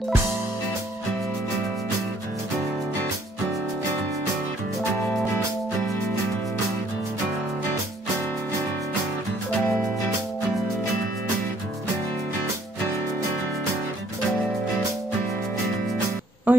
Oi,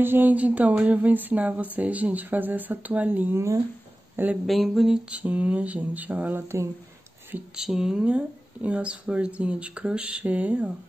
gente, então hoje eu vou ensinar vocês, gente, a fazer essa toalhinha. Ela é bem bonitinha, gente, ó, ela tem fitinha e umas florzinhas de crochê, ó.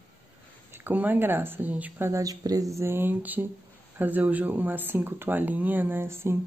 Ficou uma graça, gente, pra dar de presente, fazer umas cinco toalhinhas, né, assim,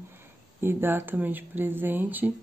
e dar também de presente.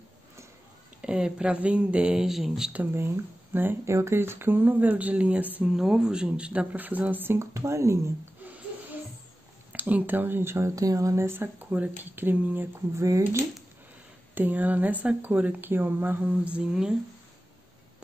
É, pra vender, gente, também, né. Eu acredito que um novelo de linha, assim, novo, gente, dá pra fazer umas cinco toalhinhas. Então, gente, ó, eu tenho ela nessa cor aqui, creminha com verde. Tenho ela nessa cor aqui, ó, marronzinha.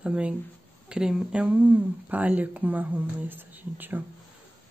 Também creme... É um palha com marrom essa, gente, ó.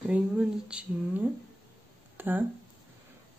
Bem bonitinha, tá?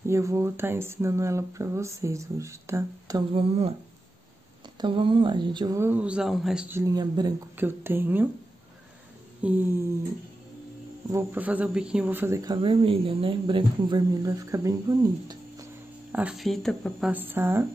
E eu vou estar tá ensinando ela pra vocês hoje, tá? Então, vamos lá. Então, vamos lá, gente. Eu vou usar um resto de linha branco que eu tenho. E Vou pra fazer o biquinho, vou fazer com a vermelha, né? Branco com vermelho vai ficar bem bonito. A fita pra passar.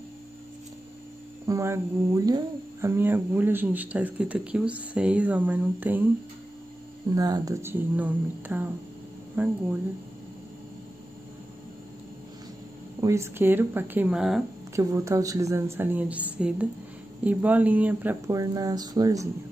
Uma agulha. A minha agulha, gente, tá escrito aqui os seis, ó, mas não tem nada de nome, tá? Uma agulha. O isqueiro pra queimar, que eu vou estar tá utilizando essa linha de seda. E bolinha pra pôr nas florzinhas.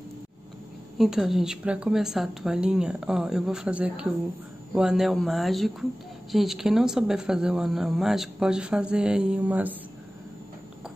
Então, gente, pra começar a toalhinha, ó, eu vou fazer aqui o, o anel mágico. Gente, quem não souber fazer o anel mágico, pode fazer aí umas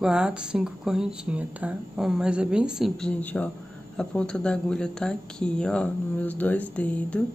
quatro, cinco correntinhas, tá? Ó, mas é bem simples, gente, ó. A ponta da agulha tá aqui, ó, nos meus dois dedos.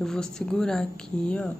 Eu vou segurar aqui, ó.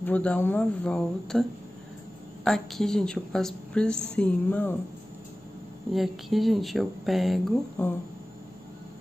Vou dar uma volta. Aqui, gente, eu passo por cima, ó. E aqui, gente, eu pego, ó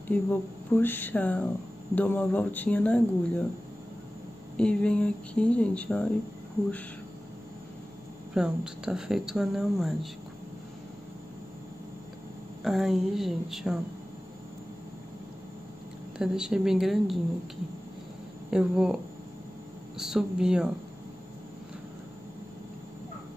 e vou puxar, ó. Dou uma voltinha na agulha, ó. E venho aqui, gente, ó, e puxo. Pronto, tá feito o anel mágico. Aí, gente, ó. Até deixei bem grandinho aqui. Eu vou subir, ó.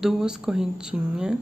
Duas correntinhas.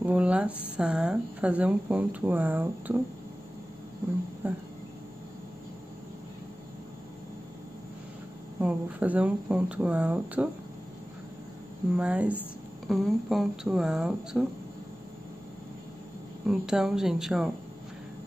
Vou laçar, fazer um ponto alto Opa. Ó, vou fazer um ponto alto, mais um ponto alto. Então, gente, ó,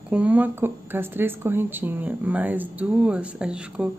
com uma, com as três correntinhas, mais duas, a gente ficou,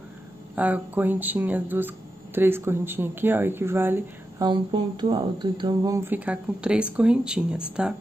a correntinha, duas, três correntinhas aqui, ó, equivale a um ponto alto. Então, vamos ficar com três correntinhas, tá?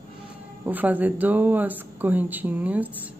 Vou fazer duas correntinhas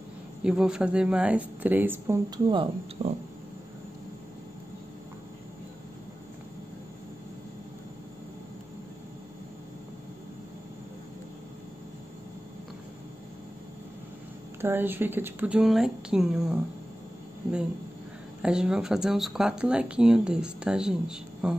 e vou fazer mais três pontos altos, ó. Então, a gente fica tipo de um lequinho, ó. Bem, a gente vai fazer uns quatro lequinhos desse, tá, gente? Ó,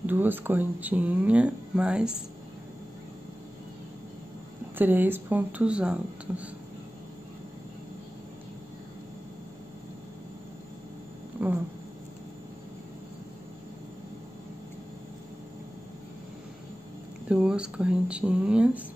duas correntinhas, mais três pontos altos. Ó. Duas correntinhas,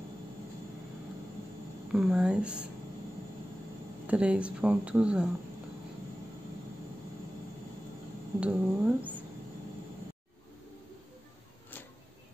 mais três pontos altos. Duas.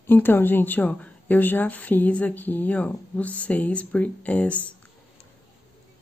Então, gente, ó, eu já fiz aqui, ó, os seis por... É,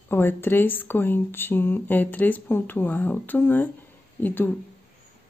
ó, é três correntinhas, é três pontos altos, né? e do,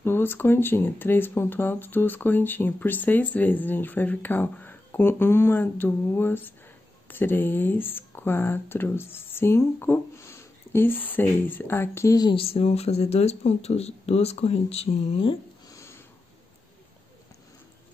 duas correntinhas, três pontos altos, duas correntinhas, por seis vezes, gente vai ficar ó, com uma, duas, três, quatro, cinco e seis. Aqui, gente, vocês vão fazer dois pontos, duas correntinhas,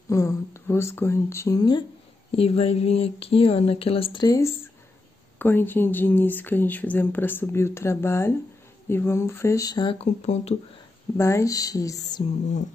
ó, duas correntinhas, e vai vir aqui, ó, naquelas três correntinhas de início que a gente fizemos para subir o trabalho, e vamos fechar com ponto baixíssimo.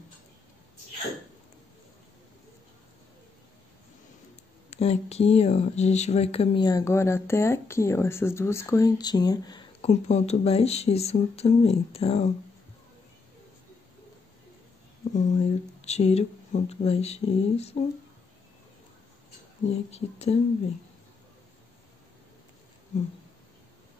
Aqui, ó, a gente vai caminhar agora até aqui, ó, essas duas correntinhas com ponto baixíssimo também, tá, ó. Eu tiro ponto baixíssimo. E aqui também. Hum.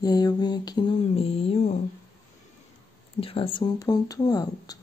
E aí, eu venho aqui no meio, ó. E faço um ponto alto.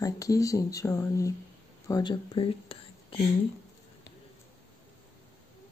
Aqui, gente, olha, pode apertar aqui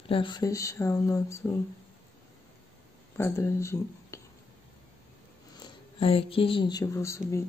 para fechar o nosso quadradinho aqui. Aí aqui, gente, eu vou subir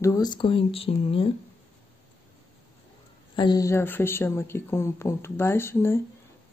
duas correntinhas. A gente já fechamos aqui com um ponto baixo, né?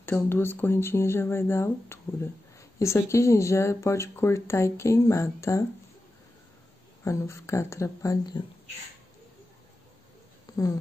Então, duas correntinhas já vai dar altura. Isso aqui, gente, já pode cortar e queimar, tá? Pra não ficar atrapalhando. Hum.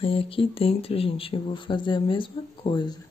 Aí, aqui dentro, gente, eu vou fazer a mesma coisa.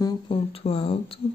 Um ponto alto,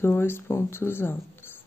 dois pontos altos,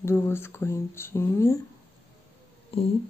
duas correntinhas e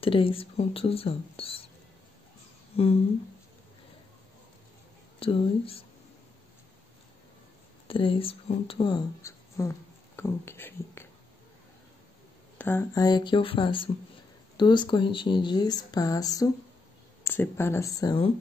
três pontos altos. Um, dois, três pontos altos. Ó, como que fica tá? Aí aqui eu faço duas correntinhas de espaço, separação,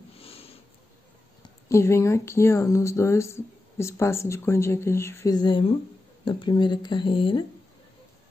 e venho aqui, ó, nos dois espaços de correntinha que a gente fizemos na primeira carreira,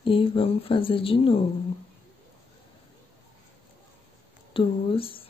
e vamos fazer de novo. Duas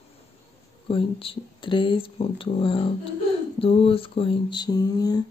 correntinhas, três ponto alto, duas correntinhas,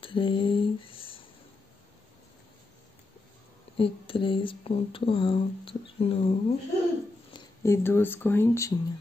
três, e três pontos altos de novo e duas correntinhas.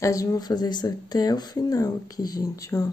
A gente vai fazer isso até o final aqui, gente, ó,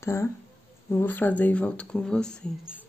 tá? Eu vou fazer e volto com vocês.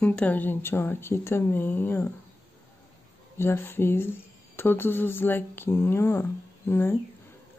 Então, gente, ó, aqui também, ó, já fiz todos os lequinhos, ó, né?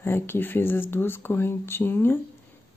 Aí aqui fiz as duas correntinhas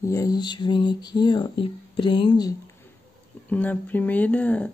e a gente vem aqui, ó, e prende na primeira,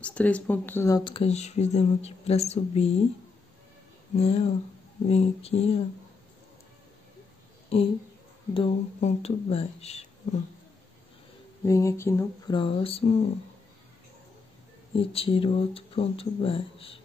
os três pontos altos que a gente fizemos aqui pra subir, né, ó. Vem aqui, ó, e dou um ponto baixo, ó. Vem aqui no próximo, e tiro outro ponto baixo.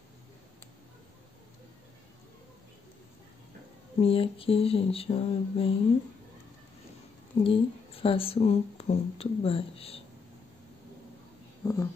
E aqui, gente, ó, eu venho e faço um ponto baixo. Ó.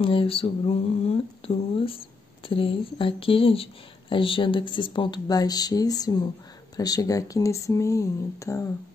Aí eu subo uma, duas, três. Aqui, gente, a gente anda com esses pontos baixíssimos pra chegar aqui nesse meinho, tá? Ó.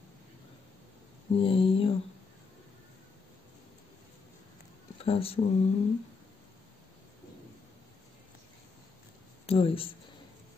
E aí, ó. Faço um. Dois.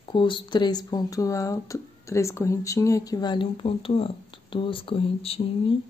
Curso três pontos altos Três correntinhas equivale a um ponto alto. Duas correntinhas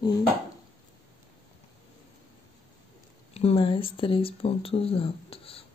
e mais três pontos altos.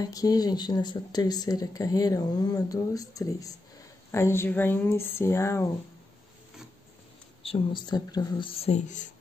Aqui, gente, nessa terceira carreira, uma, duas, três. A gente vai iniciar, ó. Deixa eu mostrar pra vocês.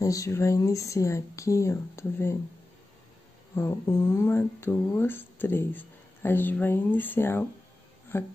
A gente vai iniciar aqui, ó, tá vendo? Ó, uma, duas, três. A gente vai iniciar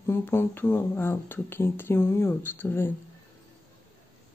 um ponto alto aqui entre um e outro, tá vendo?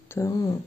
Então,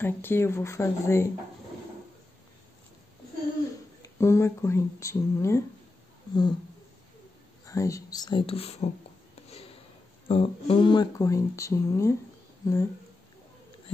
ó. Aqui eu vou fazer uma correntinha. Ó. Ai, gente, sai do foco. Ó, uma correntinha, né?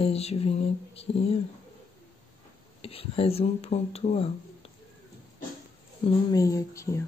A gente vem aqui, ó, e faz um ponto alto. No meio aqui,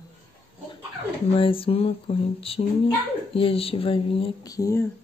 ó. Mais uma correntinha e a gente vai vir aqui, ó,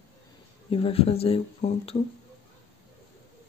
e vai fazer o ponto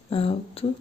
alto.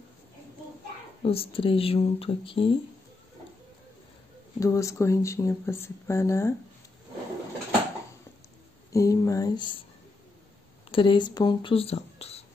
Os três juntos aqui. Duas correntinhas para separar. E mais três pontos altos.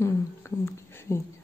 Hum, como que fica?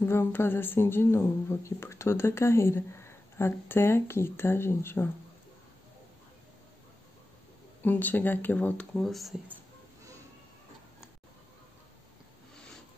Vamos fazer assim de novo, aqui por toda a carreira. Até aqui, tá, gente, ó. Quando chegar aqui, eu volto com vocês.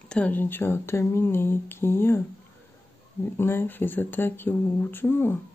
Então, gente, ó, terminei aqui, ó. Né? Fiz até aqui o último, ó.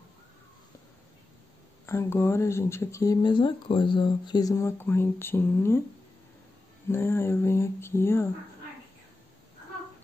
Agora, gente, aqui mesma coisa, ó. Fiz uma correntinha, né? Aí eu venho aqui, ó.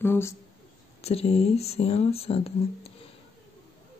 Nos três sem a laçada, né?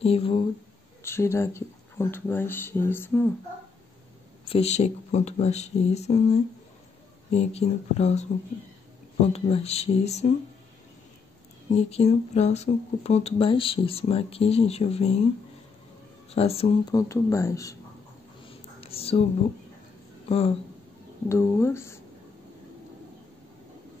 E vou tirar aqui o ponto baixíssimo. Fechei com o ponto baixíssimo, né? Vem aqui no próximo ponto baixíssimo. E aqui no próximo com ponto baixíssimo. Aqui, gente, eu venho, faço um ponto baixo. Subo, ó, duas.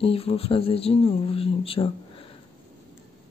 E vou fazer de novo, gente, ó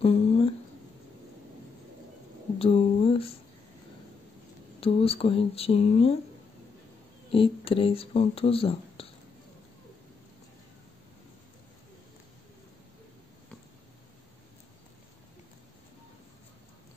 uma, duas, duas correntinhas e três pontos altos.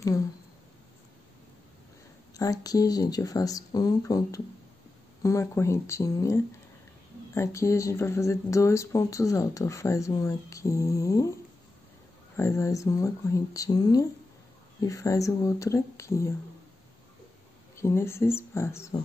Hum. Aqui, gente, eu faço um ponto, uma correntinha. Aqui a gente vai fazer dois pontos altos. Faz um aqui faz mais uma correntinha e faz o outro aqui, ó. Aqui nesse espaço, ó.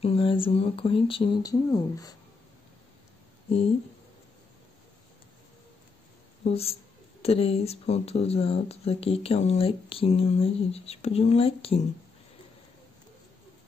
E mais uma correntinha de novo. E os três pontos altos aqui, que é um lequinho, né, gente? Tipo de um lequinho.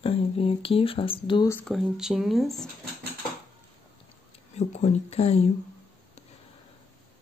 Aí, venho aqui, faço duas correntinhas. Meu cone caiu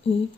e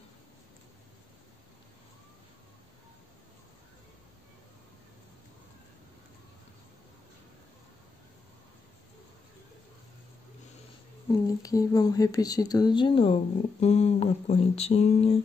E aqui vamos repetir tudo de novo. Uma correntinha,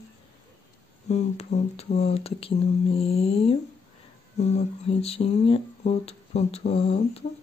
um ponto alto aqui no meio, uma correntinha, outro ponto alto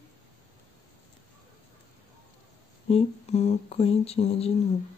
e uma correntinha de novo.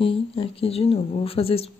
E aqui de novo, vou fazer isso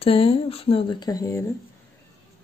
até o final da carreira,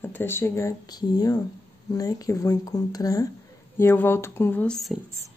até chegar aqui, ó, né, que eu vou encontrar, e eu volto com vocês.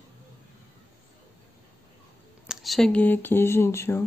Cheguei aqui, gente, ó,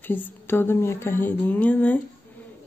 fiz toda a minha carreirinha, né,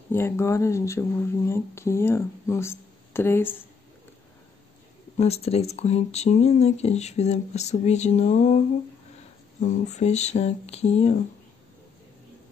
e agora, gente, eu vou vir aqui, ó, nos três nas três correntinhas, né, que a gente fizemos para subir de novo. Vamos fechar aqui, ó.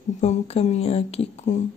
E vamos caminhar aqui com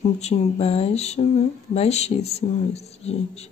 pontinho baixo, né, baixíssimo esse, gente.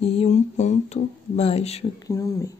E um ponto baixo aqui no meio.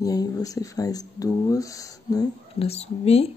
E aí, você faz duas, né, para subir.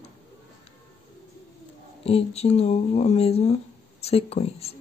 E de novo a mesma sequência.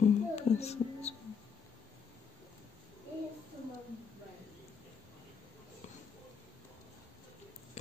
Um,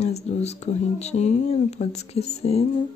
as duas correntinhas, não pode esquecer, né?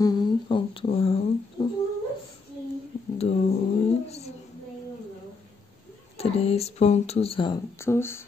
Um ponto alto, dois, três pontos altos,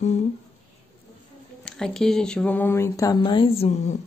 um. Aqui, gente, vamos aumentar mais um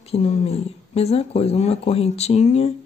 aqui no meio. Mesma coisa, uma correntinha,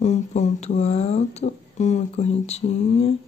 um ponto alto, uma correntinha,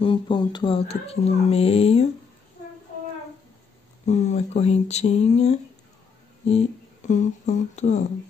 um ponto alto aqui no meio, uma correntinha e um ponto alto.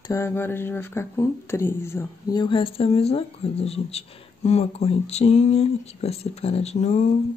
Então, agora a gente vai ficar com três, ó. E o resto é a mesma coisa, gente. Uma correntinha aqui para separar de novo.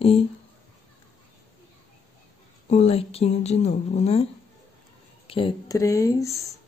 E o lequinho de novo, né? Que é três,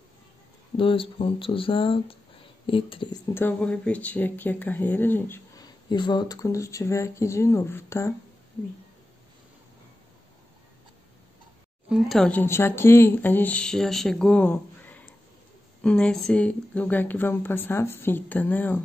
dois pontos altos e três. Então, eu vou repetir aqui a carreira, gente, e volto quando estiver aqui de novo, tá? Então, gente, aqui a gente já chegou nesse lugar que vamos passar a fita, né, ó.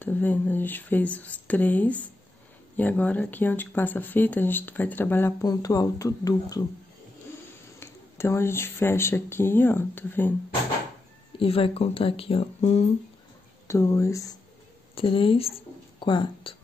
Tá vendo? A gente fez os três. E agora, aqui onde passa a fita, a gente vai trabalhar ponto alto duplo. Então, a gente fecha aqui, ó, tá vendo? E vai contar aqui, ó, um, dois, três, quatro.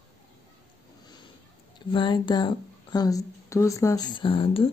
Vai dar as duas laçadas,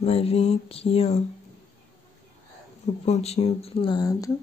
vai vir aqui, ó, no pontinho do lado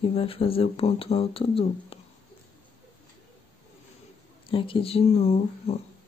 e vai fazer o ponto alto duplo. Aqui de novo, ó.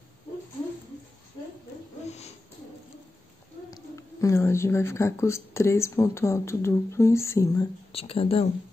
a gente vai ficar com os três pontos altos duplo em cima de cada um.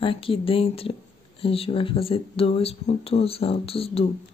Aqui dentro, a gente vai fazer dois pontos altos duplos.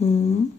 Um.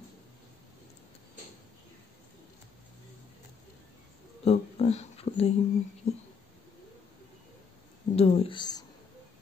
Opa, pulei um aqui. Dois.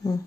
Ó.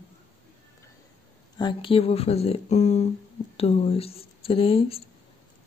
Aqui eu vou fazer um, dois, três,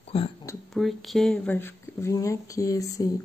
quatro. Porque vai vir aqui esse...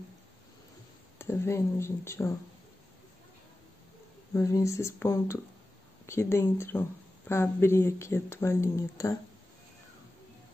Tá vendo, gente, ó? Vai vir esses pontos aqui dentro, ó. Pra abrir aqui a toalhinha, tá?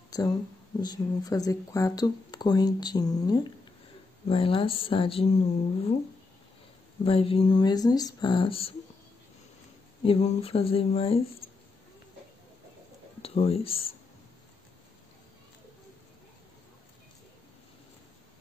Então, vai fazer quatro correntinhas. Vai laçar de novo. Vai vir no mesmo espaço. E vamos fazer mais dois.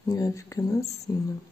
E vai ficando assim, ó.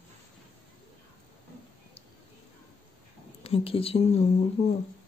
Aqui de novo, ó.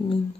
Vendo?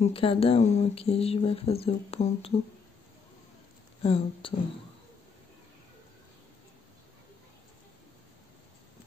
Em cada um aqui, a gente vai fazer o ponto alto.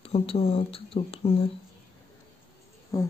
Ponto alto duplo, né? Ó,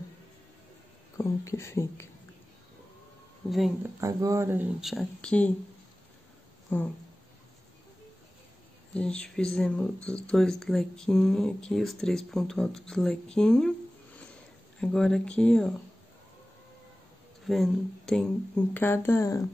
como que fica. Vendo? Agora, gente, aqui, ó. A gente fizemos os dois lequinhos aqui, os três pontos altos do lequinho. Agora aqui, ó. Tá vendo? Tem em cada...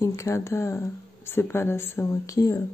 Em cada separação aqui, ó.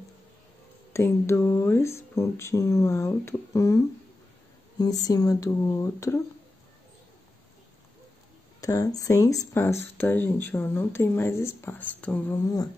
Tem dois pontinhos altos, um em cima do outro tá? Sem espaço, tá, gente? Ó, não tem mais espaço, então vamos lá.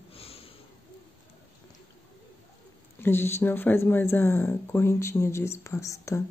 A gente não faz mais a correntinha de espaço, tá?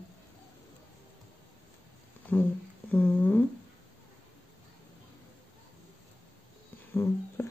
Um. um opa.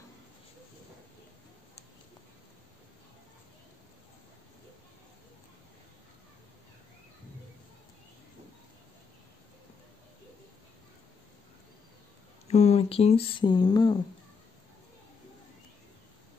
Um aqui em cima, ó.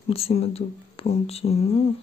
Em cima do pontinho,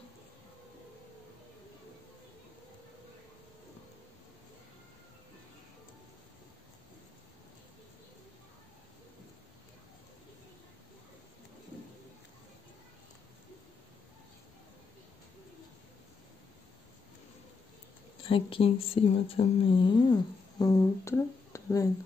Aqui em cima também, ó, outra, tá vendo?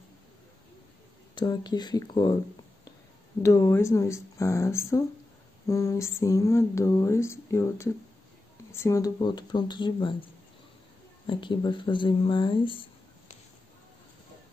Então, aqui ficou dois no espaço, um em cima, dois e outro em cima do outro ponto de base. Aqui vai fazer mais,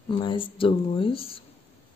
mais dois,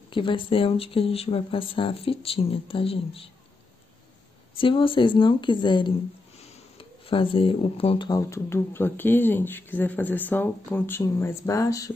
que vai ser onde que a gente vai passar a fitinha, tá, gente? Se vocês não quiserem fazer o ponto alto duplo aqui, gente, quiser fazer só o pontinho mais baixo,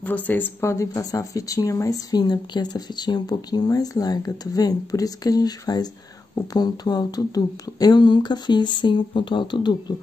vocês podem passar a fitinha mais fina, porque essa fitinha é um pouquinho mais larga, tá vendo? Por isso que a gente faz o ponto alto duplo. Eu nunca fiz sem o ponto alto duplo.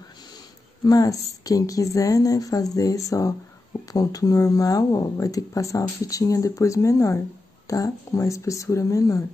Mas, quem quiser, né, fazer só o ponto normal, ó, vai ter que passar uma fitinha depois menor, tá? Com uma espessura menor.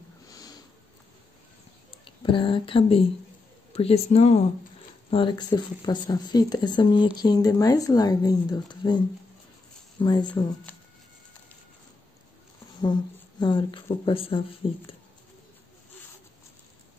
Pra caber. Porque senão, ó, na hora que você for passar a fita, essa minha aqui ainda é mais larga ainda, ó, tá vendo? Mas, ó, ó, na hora que for passar a fita.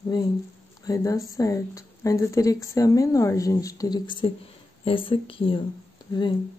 Vem, vai dar certo. Ainda teria que ser a menor, gente, teria que ser essa aqui, ó, tá vendo?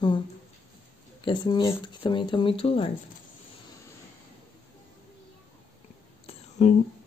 Ó, essa minha aqui também tá muito larga. Então,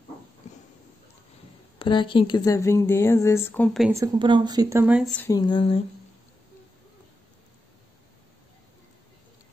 Pra quem quiser vender, às vezes compensa comprar uma fita mais fina, né?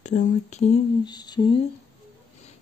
Então, aqui gente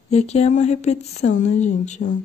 E aqui é uma repetição, né, gente, ó.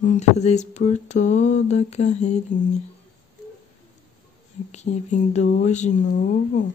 Vamos fazer isso por toda a carreirinha. Aqui vem dois de novo,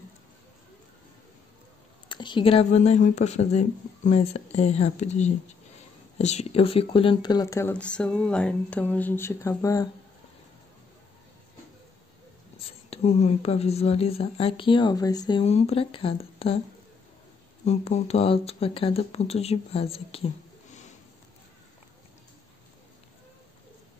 Aqui gravando é ruim pra fazer, mas é rápido, gente. Eu fico olhando pela tela do celular, então a gente acaba sendo ruim pra visualizar. Aqui, ó, vai ser um pra cada, tá? Um ponto alto pra cada ponto de base aqui.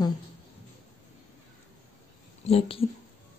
Hum. E aqui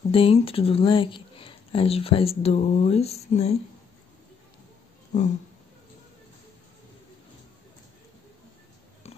dentro do leque, a gente faz dois, né? Um.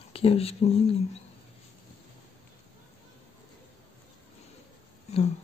Aqui eu acho que nem lembro. Não.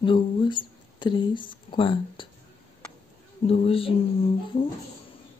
Duas, três, quatro. Duas de novo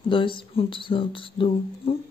dois pontos altos duplo.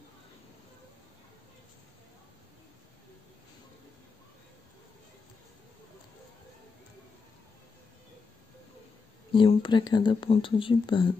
E um para cada ponto de base.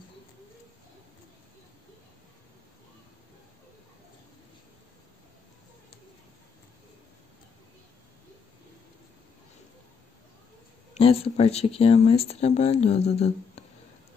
Essa parte aqui é a mais trabalhosa da,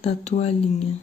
da toalhinha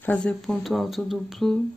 fazer ponto alto duplo,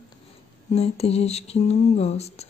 né? Tem gente que não gosta.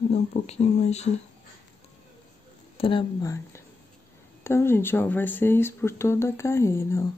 Dá um pouquinho mais de trabalho. Então, gente, ó, vai ser isso por toda a carreira, ó.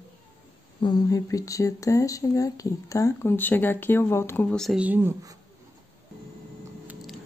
Vamos repetir até chegar aqui, tá? Quando chegar aqui, eu volto com vocês de novo.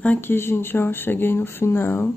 Aqui, gente, ó, cheguei no final.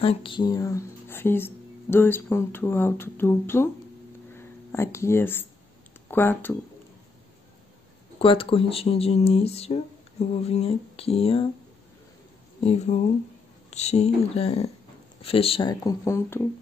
Aqui, ó, fiz dois pontos alto duplo. Aqui as quatro, quatro correntinhas de início. Eu vou vir aqui, ó, e vou tirar, fechar com ponto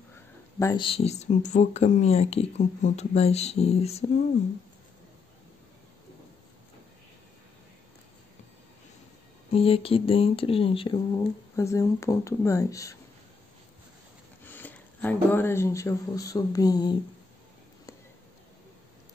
baixíssimo. Vou caminhar aqui com ponto baixíssimo. E aqui dentro, gente, eu vou fazer um ponto baixo. Agora, gente, eu vou subir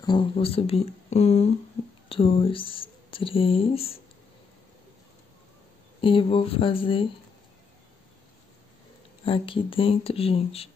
Ó, vou subir um, dois, três. E vou fazer aqui dentro, gente,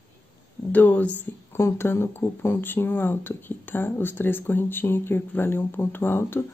doze, contando com o pontinho alto aqui, tá? Os três correntinhos que equivalem a um ponto alto.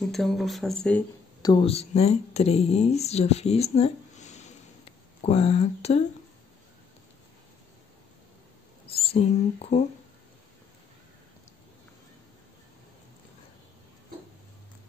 Então, vou fazer doze, né? Três, já fiz, né? Quatro, cinco,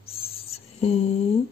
seis,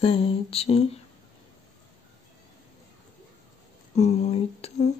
sete, oito,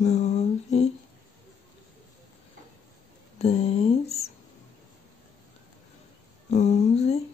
nove, dez, onze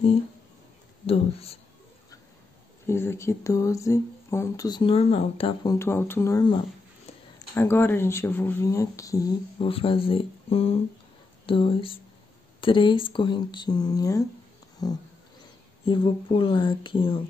e doze. Fiz aqui doze pontos normal, tá? Ponto alto normal. Agora, gente, eu vou vir aqui, vou fazer um, dois, três correntinhas, ó. E vou pular aqui, ó.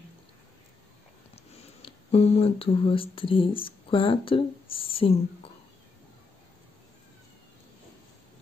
Uma, duas, três, quatro, cinco.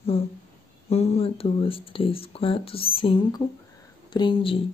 Ó. Uma, duas, três, quatro, cinco. Prendi.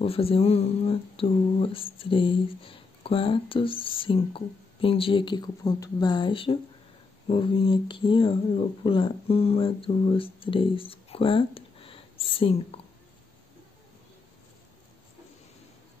Vou fazer uma, duas, três, quatro, cinco prendi aqui com o ponto baixo, vou vir aqui, ó, eu vou pular uma, duas, três, quatro, cinco.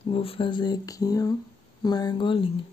Vou fazer aqui, ó, uma argolinha.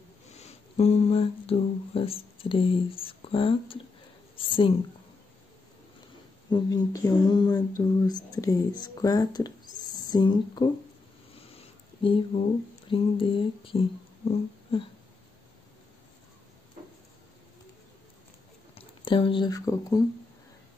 Uma, duas, três, quatro, cinco. Vou vir aqui, uma, duas, três, quatro, cinco. E vou prender aqui. Opa. Então, já ficou com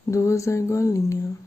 duas argolinhas.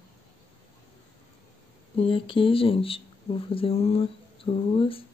E aqui, gente, vou fazer uma, duas,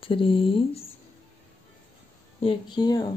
três. E aqui, ó.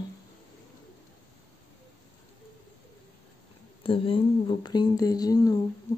Tá vendo? Vou prender de novo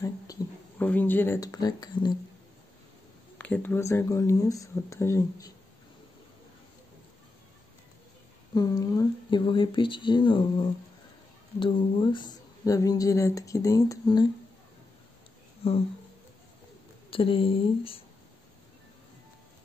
aqui. Vou vir direto pra cá, né? Porque é duas argolinhas só, tá, gente? Uma, e vou repetir de novo, ó. Duas, já vim direto aqui dentro, né? Ó. Três,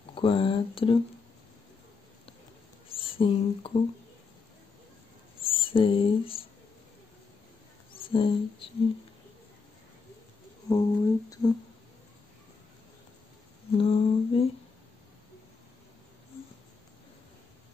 quatro, cinco, seis, sete, oito, nove,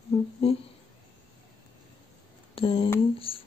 nove, dez,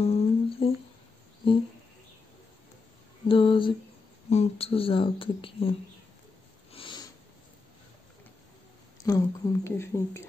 onze e doze pontos altos aqui, ó. Ó, como que fica.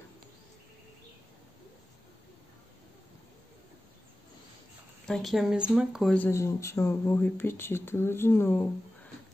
Aqui é a mesma coisa, gente, ó, vou repetir tudo de novo.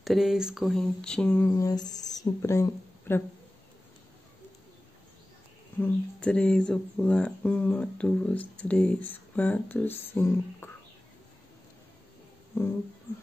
Três correntinhas pra, pra um, três, vou pular uma, duas, três, quatro, cinco. Opa.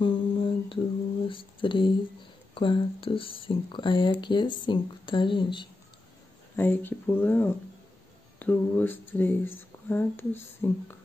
Uma, duas, três, quatro, cinco. Aí aqui é cinco, tá, gente? Aí aqui pula, ó duas, três, quatro, cinco.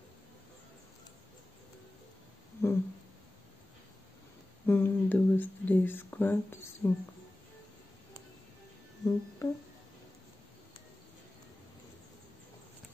Um, um, duas, três, quatro, cinco. Opa.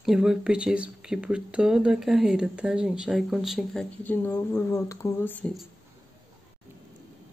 Eu vou repetir isso aqui por toda a carreira, tá, gente? Aí, quando chegar aqui de novo, eu volto com vocês.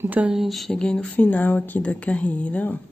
Então, gente, cheguei no final aqui da carreira, ó.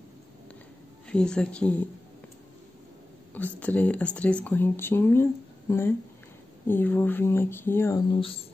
Fiz aqui os as três correntinhas, né? E vou vir aqui, ó, nos,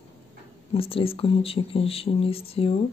nos três correntinhas que a gente iniciou,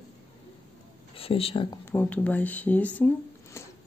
fechar com ponto baixíssimo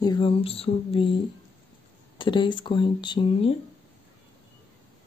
e vamos subir três correntinhas,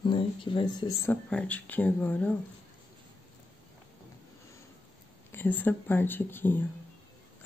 né? Que vai ser essa parte aqui agora, ó. Essa parte aqui, ó.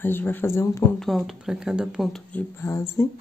A gente vai fazer um ponto alto para cada ponto de base.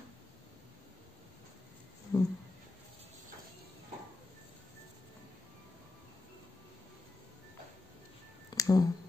Ó.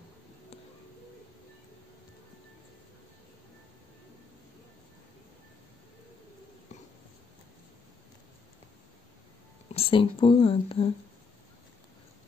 Sem pular, tá?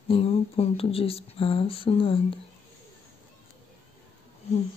Nenhum ponto de espaço, nada. Hum.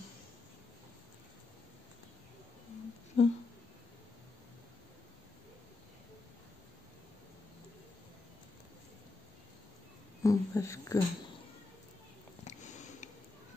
vai ficar.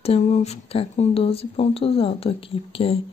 Então, vamos ficar com 12 pontos altos aqui, porque,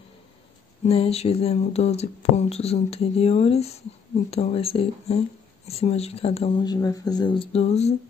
né, fizemos 12 pontos anteriores, então vai ser, né, em cima de cada um a gente vai fazer os 12.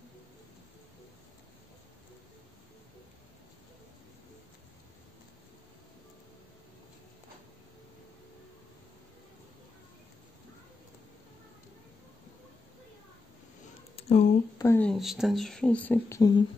Opa, gente, tá difícil aqui.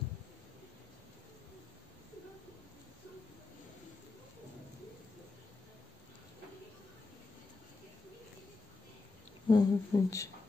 Ó, gente.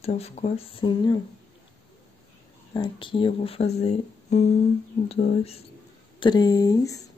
Então, ficou assim, ó. Aqui eu vou fazer um, dois, três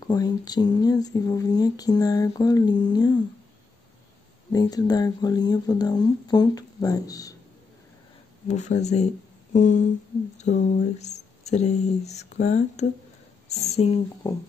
correntinhas e vou vir aqui na argolinha, ó. Dentro da argolinha eu vou dar um ponto baixo. Vou fazer um, dois, três, quatro, cinco.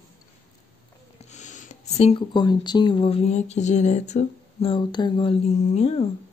Cinco correntinhos, vou vir aqui direto na outra argolinha, ó.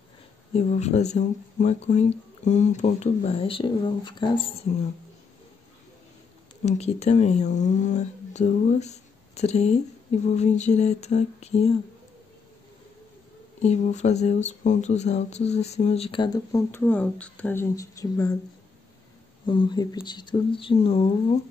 E vou fazer um, uma um ponto baixo e vamos ficar assim, ó. Aqui também, ó. Uma, duas, três. E vou vir direto aqui, ó e vou fazer os pontos altos em cima de cada ponto alto, tá, gente, de base. Vamos repetir tudo de novo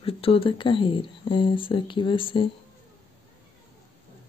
por toda a carreira. Essa aqui vai ser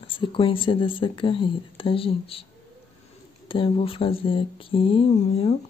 a sequência dessa carreira, tá, gente? Então, vou fazer aqui o meu.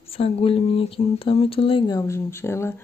Essa agulha minha aqui não tá muito legal, gente. Ela,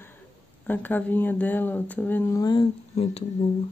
a cavinha dela, ó, tá vendo? Não é muito boa.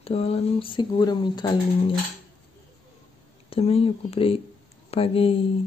Então, ela não segura muito a linha. Também eu comprei, paguei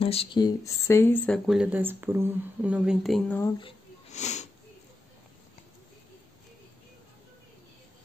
acho que seis agulhas dessa por um, 99.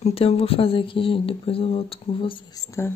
Então eu vou fazer aqui, gente, depois eu volto com vocês, tá?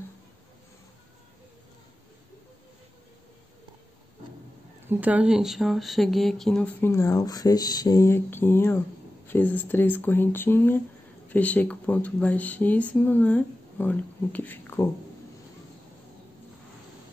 Então, gente, ó, cheguei aqui no final, fechei aqui, ó, fiz as três correntinhas, fechei com ponto baixíssimo, né? Olha como que ficou.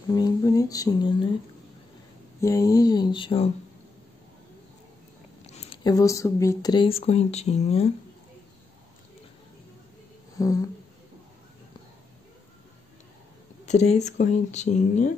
Bem bonitinha, né? E aí, gente, ó, eu vou subir três correntinhas. Um, três correntinhas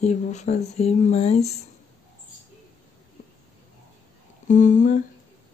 e vou fazer mais uma,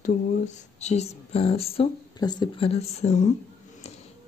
duas de espaço para separação.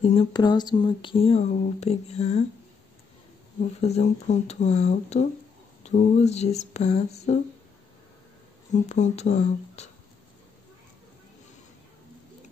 E no próximo aqui, ó, vou pegar, vou fazer um ponto alto, duas de espaço, um ponto alto,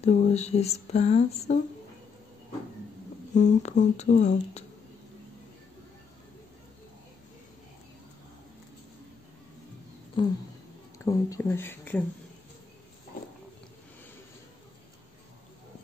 duas de espaço, um ponto alto. Hum, como que vai ficar?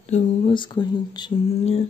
Duas correntinhas.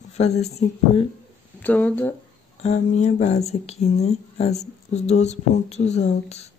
Vou fazer assim por toda a minha base aqui, né? As, os 12 pontos altos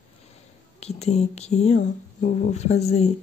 que tem aqui, ó. Eu vou fazer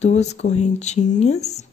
duas correntinhas,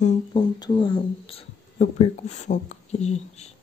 um ponto alto. Eu perco o foco aqui, gente.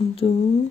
do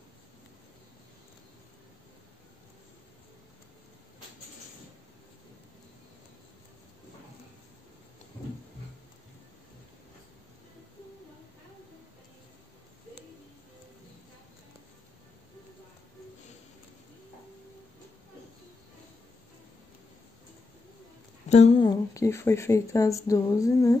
Então, ó, que foi feita às 12, né?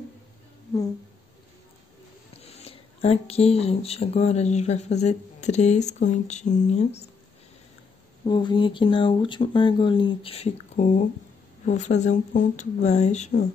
Aqui, gente, agora a gente vai fazer três correntinhas. Vou vir aqui na última argolinha que ficou. Vou fazer um ponto baixo, ó.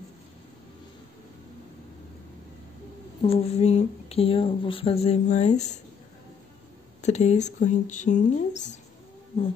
Vou vir aqui, ó, vou fazer mais três correntinhas. Ó.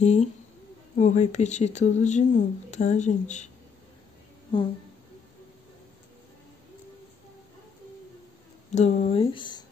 E Vou repetir tudo de novo, tá, gente? Um, dois.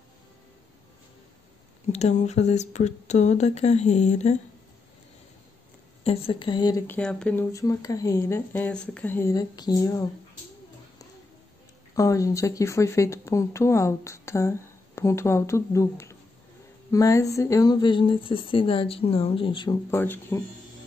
Então, vou fazer isso por toda a carreira. Essa carreira aqui é a penúltima carreira, é essa carreira aqui, ó. Ó, gente, aqui foi feito ponto alto, tá? Ponto alto duplo. Mas eu não vejo necessidade, não, gente. Pode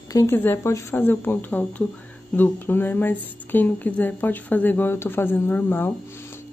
quem quiser pode fazer o ponto alto duplo, né? Mas quem não quiser pode fazer igual eu tô fazendo normal.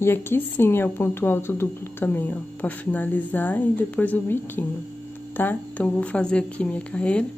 E aqui sim é o ponto alto duplo também, ó, pra finalizar e depois o biquinho, tá? Então, vou fazer aqui minha carreira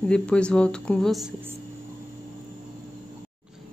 e depois volto com vocês.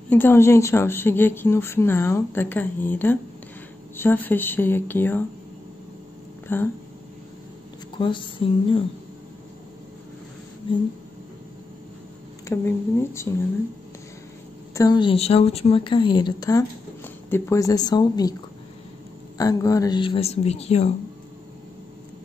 Então, gente, ó, cheguei aqui no final da carreira, já fechei aqui, ó, tá? Ficou assim, ó. Vendo? Fica bem bonitinho, né? Então, gente, a última carreira, tá? Depois é só o bico. Agora, a gente vai subir aqui, ó.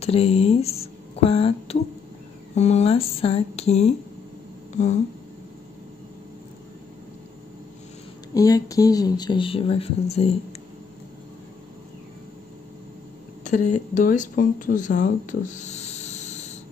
Três, quatro. Vamos laçar aqui, ó. E aqui, gente, a gente vai fazer dois pontos altos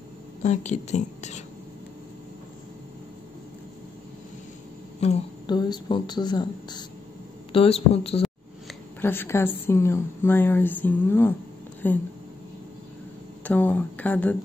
aqui dentro. Ó, dois pontos altos, dois pontos para ficar assim, ó, maiorzinho, ó, tá vendo? Então, ó, cada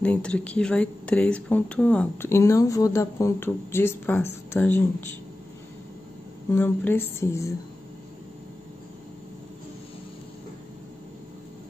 dentro aqui vai três pontos altos. E não vou dar ponto de espaço, tá, gente? Não precisa.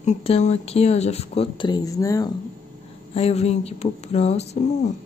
Então, aqui, ó, já ficou três, né, ó. Aí, eu venho aqui pro próximo,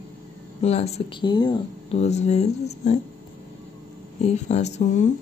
ó. Laço aqui, ó duas vezes, né? e faço um.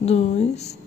Dois.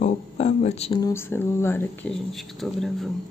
Opa bati no celular aqui gente que tô gravando.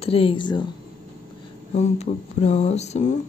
Três ó. Vamos pro próximo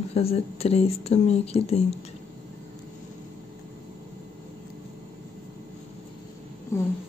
Vou fazer três também aqui dentro.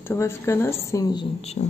Então vai ficando assim, gente, ó.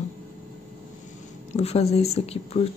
Vou fazer isso aqui por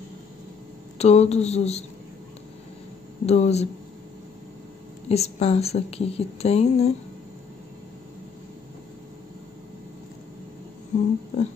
todos os 12 espaços aqui que tem, né? Opa.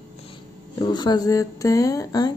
Eu vou fazer até a,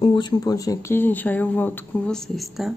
o último pontinho aqui, gente, aí eu volto com vocês, tá?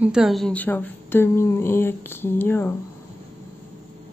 Então, gente, ó, terminei aqui, ó,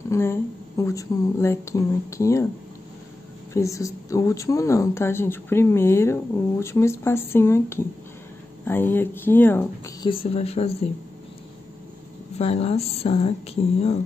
né, o último lequinho aqui, ó. Fiz o último não, tá, gente? O primeiro, o último espacinho aqui. Aí, aqui, ó, o que, que você vai fazer? Vai laçar aqui, ó,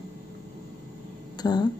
tá?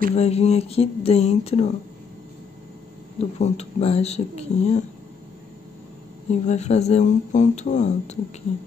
E vai vir aqui dentro, ó, do ponto baixo aqui, ó. E vai fazer um ponto alto aqui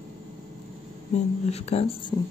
vendo? Vai ficar assim.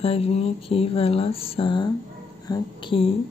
Vai vir aqui, vai laçar aqui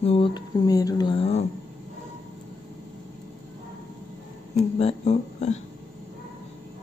no outro primeiro lá, ó. E vai, opa.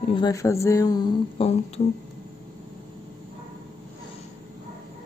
E vai fazer um ponto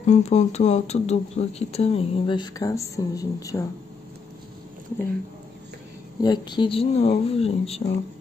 um ponto alto duplo aqui também. Vai ficar assim, gente, ó. É. E aqui de novo, gente, ó.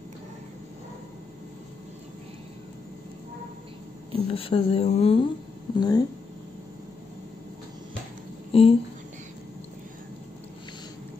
Vai fazer um, né? E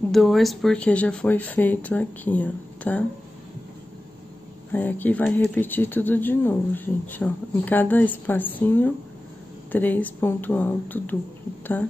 dois, porque já foi feito aqui, ó, tá? Aí aqui vai repetir tudo de novo, gente, ó. Em cada espacinho, três ponto alto duplo, tá?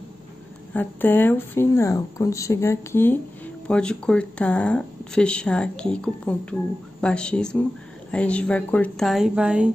Até o final. Quando chegar aqui, pode cortar, fechar aqui com ponto baixíssimo. Aí a gente vai cortar e vai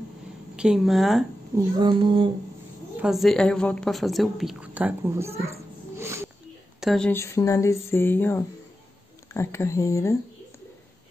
queimar e vamos fazer, aí eu volto para fazer o bico, tá? Com vocês. Então, gente finalizei, ó, a carreira.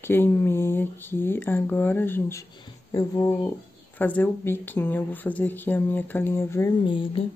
Queimei aqui. Agora, gente, eu vou fazer o biquinho. Eu vou fazer aqui a minha calinha vermelha.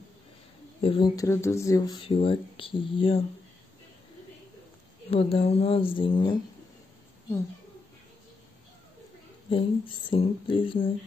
Eu vou introduzir o fio aqui, ó. Vou dar um nozinho, ó. Bem simples, né?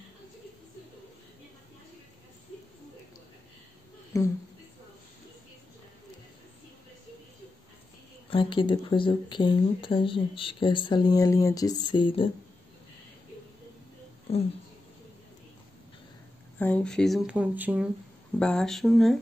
Aqui depois eu queimo, tá, gente? Que é essa linha, linha de seda. Hum. Aí, fiz um pontinho baixo, né?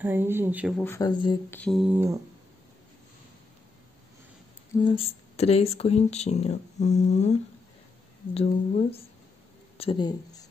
Aí, gente, eu vou fazer aqui, ó. Umas três correntinhas. Uma, duas, três.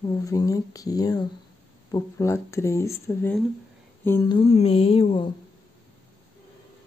Vou vir aqui, ó. Vou pular três, tá vendo? E no meio, ó,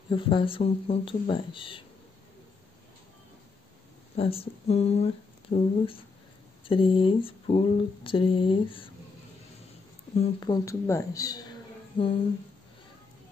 eu faço um ponto baixo. Faço uma, duas, três, pulo três, um ponto baixo. Um,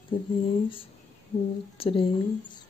três, pulo três.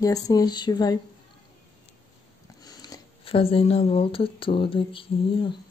E assim a gente vai fazendo a volta toda aqui, ó.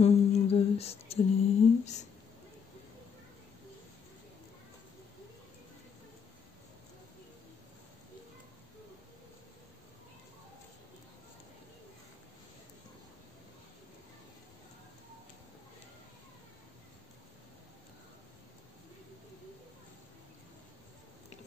Um, dois, três.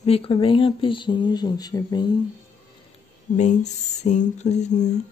Bico é bem rapidinho, gente. É bem, bem simples, né?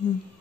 Hum.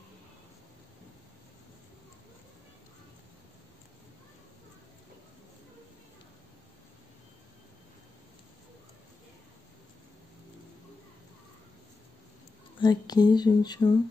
Aqui, gente, ó.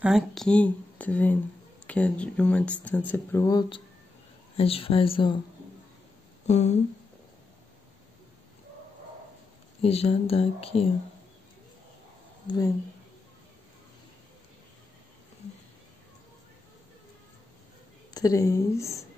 Aqui, tá vendo? Que é de uma distância pro outro. A gente faz, ó. Um. E já dá aqui, ó. Tá vendo? Três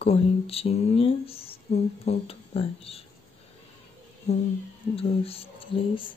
correntinhas, um ponto baixo. Um, dois, três.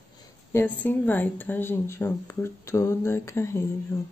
E assim vai, tá, gente? Ó, por toda a carreira, ó.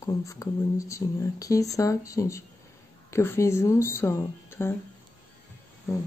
Como fica bonitinho. Aqui só, gente, que eu fiz um só, tá? Ó.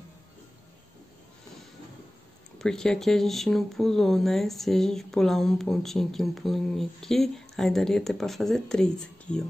Porque aqui a gente não pulou, né? Se a gente pular um pontinho aqui, um pulinho aqui, aí daria até pra fazer três aqui, ó.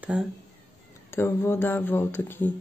Tá? Então, eu vou dar a volta aqui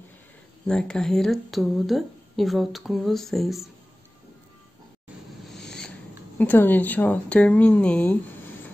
na carreira toda e volto com vocês. Então, gente, ó, terminei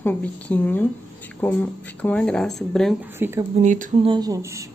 o biquinho. Ficou, fica uma graça. Branco fica bonito, né, gente?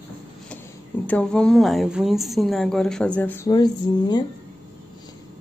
Então, vamos lá. Eu vou ensinar agora a fazer a florzinha.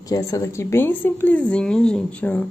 Que é essa daqui, bem simplesinha, gente, ó.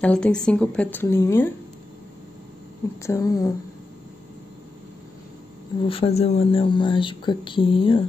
Ela tem cinco petulinhas. Então, ó. Eu vou fazer o um anel mágico aqui, ó.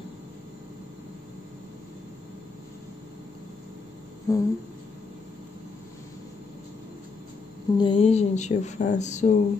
Hum. E aí, gente, eu faço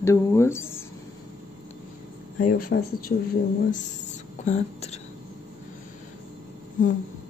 duas. Aí eu faço, deixa eu ver, umas quatro.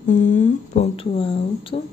Um ponto alto.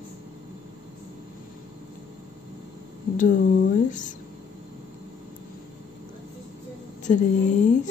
Dois. Três.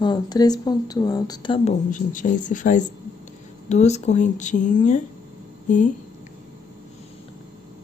Ó, três ponto alto tá bom, gente. Aí você faz duas correntinhas e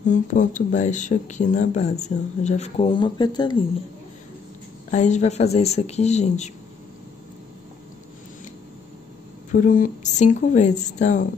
um ponto baixo aqui na base, ó. Já ficou uma petalinha. Aí, a gente vai fazer isso aqui, gente, por um, cinco vezes, tá? Ó,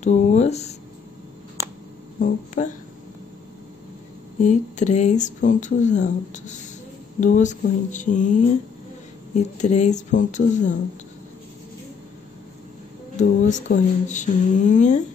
duas, opa, e três pontos altos. Duas correntinhas e três pontos altos. Duas correntinhas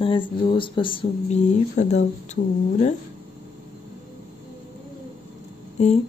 mais duas para subir, para dar altura. E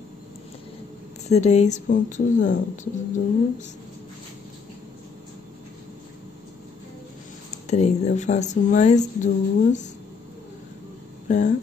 três pontos altos, duas, três. Eu faço mais duas para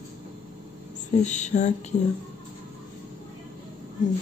fechar aqui, ó. Hum.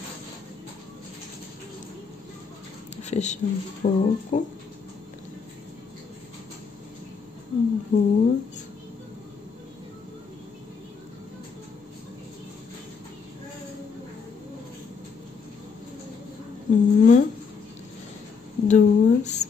Fechar um pouco. Duas, uma, duas,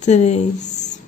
três,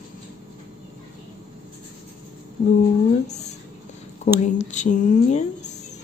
duas correntinhas.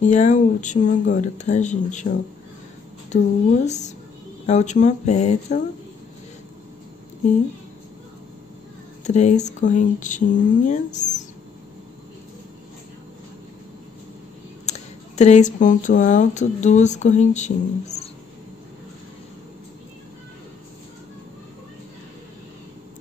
e a última agora, tá, gente? Ó, duas, a última pétala e três correntinhas, três ponto alto, duas correntinhas.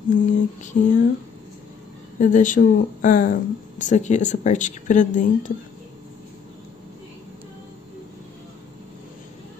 E aqui, ó, eu deixo a, isso aqui, essa parte aqui pra dentro.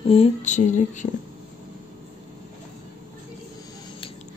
E tiro aqui.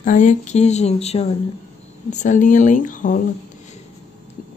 Aí aqui, gente, olha, essa linha ela enrola.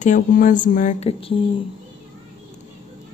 Tem algumas marcas aqui.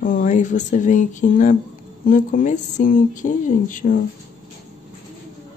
Ó, aí você vem aqui na, no comecinho aqui, gente, ó.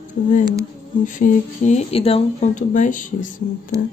Tá vendo? Enfia aqui e dá um ponto baixíssimo, tá?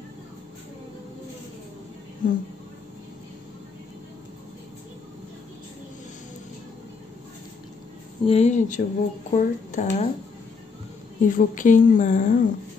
Ó. E aí, gente, eu vou cortar e vou queimar, ó.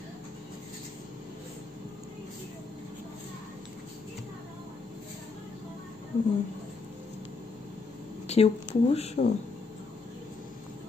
Que eu puxo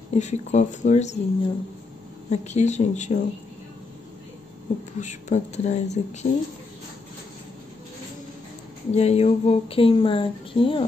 e ficou a florzinha, ó. Aqui, gente, ó. Eu puxo pra trás aqui. E aí eu vou queimar aqui, ó.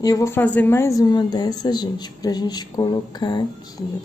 E eu vou fazer mais uma dessa, gente, pra gente colocar aqui,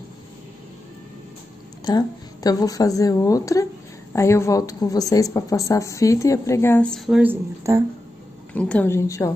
tá? Então, eu vou fazer outra, aí eu volto com vocês pra passar a fita e pregar as florzinhas, tá? Então, gente, ó,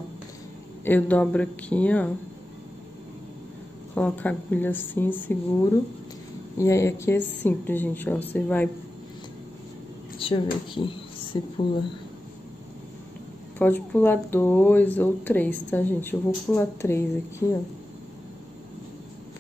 eu dobro aqui, ó, coloco a agulha assim, seguro, e aí aqui é simples, gente, ó, você vai, deixa eu ver aqui, você pula Pode pular dois ou três, tá, gente? Eu vou pular três aqui, ó.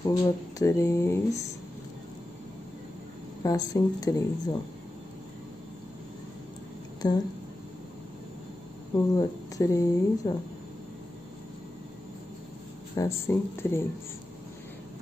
Pula três. Passa em três, ó. Tá? Pula três, ó. Passa em três.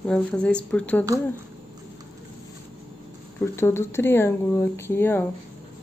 Vamos fazer isso por toda... Por todo o triângulo aqui, ó.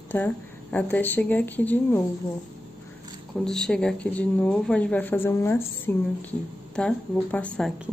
Tá? Até chegar aqui de novo, ó. Quando chegar aqui de novo, a gente vai fazer um lacinho aqui, tá? Vou passar aqui.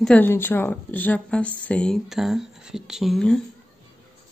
Então, gente, ó, já passei, tá? A fitinha.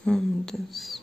Oh, meu Deus.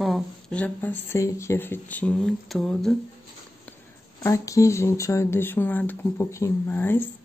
Ó, já passei aqui a fitinha toda. Aqui, gente, ó, eu deixo um lado com um pouquinho mais.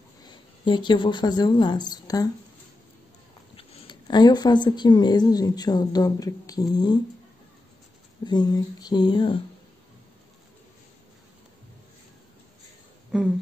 E aqui eu vou fazer o laço, tá? Aí, eu faço aqui mesmo, gente, ó, dobro aqui. Venho aqui, ó. Um.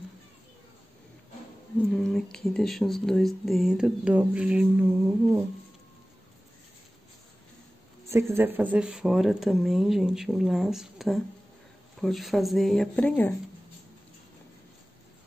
Aqui, deixa os dois dedos, dobro de novo, ó. Se você quiser fazer fora também, gente, o laço, tá? Pode fazer e apregar.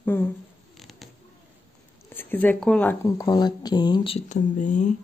Um. Se quiser colar com cola quente também.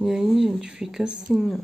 E aí, gente, fica assim, ó.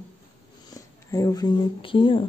Aí eu venho aqui, ó.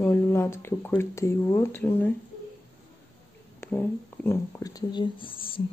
Olha o lado que eu cortei o outro, né? pra... Não, cortar de assim.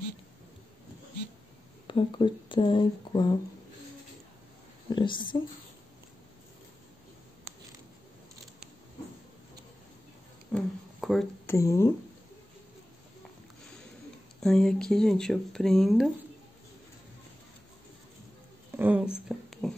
Pra cortar igual. Assim. Hum, cortei. Aí, aqui, gente, eu prendo. Hum, escapou.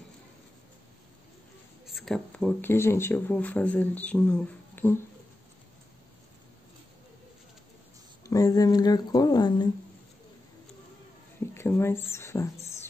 Escapou aqui, gente, eu vou fazer de novo aqui. Mas é melhor colar, né? Fica mais fácil.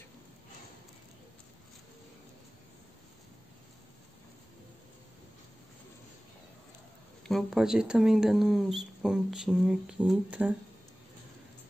Ou pode ir também dando uns pontinhos aqui, tá?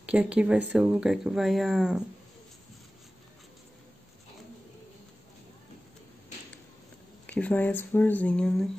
Que aqui vai ser o lugar que vai a... Que vai as florzinhas, né?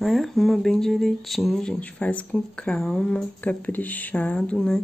Aí arruma bem direitinho, gente. Faz com calma, caprichado, né?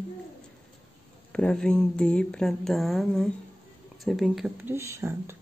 Pra vender, pra dar, né? Ser bem caprichado.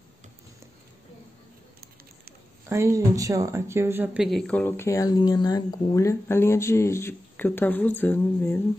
Aí, gente, ó, aqui eu já peguei e coloquei a linha na agulha. A linha de, de que eu tava usando mesmo.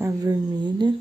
A vermelha.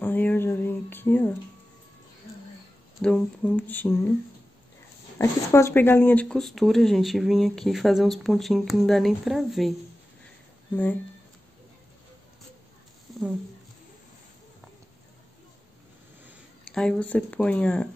Aí eu já vim aqui, ó. Dou um pontinho. Aqui você pode pegar a linha de costura, gente, e vir aqui fazer uns pontinhos que não dá nem pra ver, né? Ó. Aí você põe a,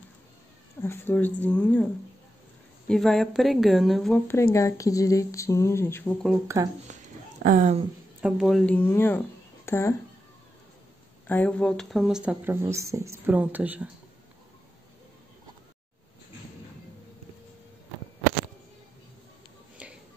a florzinha, e vai apregando. Eu vou apregar aqui direitinho, gente. Vou colocar a, a bolinha, tá? Aí eu volto pra mostrar pra vocês. Pronta já.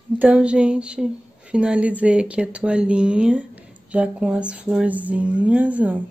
Então, gente, finalizei aqui a toalhinha, já com as florzinhas, ó,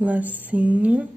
lacinho.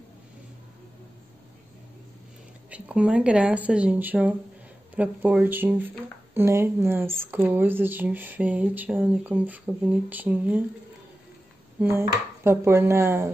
Fica uma graça, gente, ó, pra pôr de, né, nas coisas de enfeite, olha como ficou bonitinha, né, pra pôr na,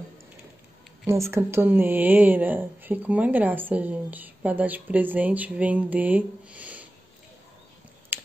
nas cantoneiras, fica uma graça, gente, pra dar de presente, vender.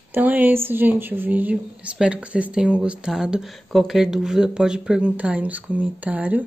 Então é isso, gente, o vídeo. Espero que vocês tenham gostado. Qualquer dúvida pode perguntar aí nos comentários.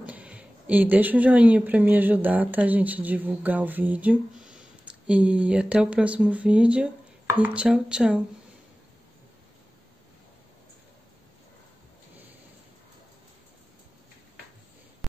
E deixa um joinha pra me ajudar, tá, gente, a divulgar o vídeo. E até o próximo vídeo e tchau, tchau.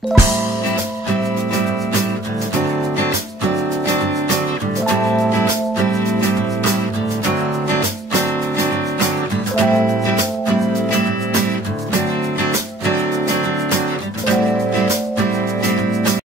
Música